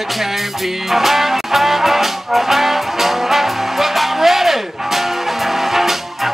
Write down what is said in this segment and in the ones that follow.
it can be. Well, I'm ready.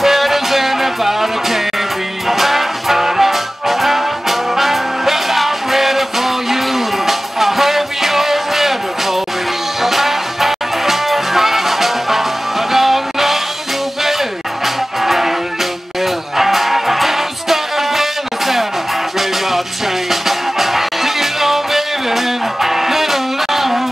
Where does anybody?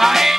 I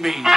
Mean. me.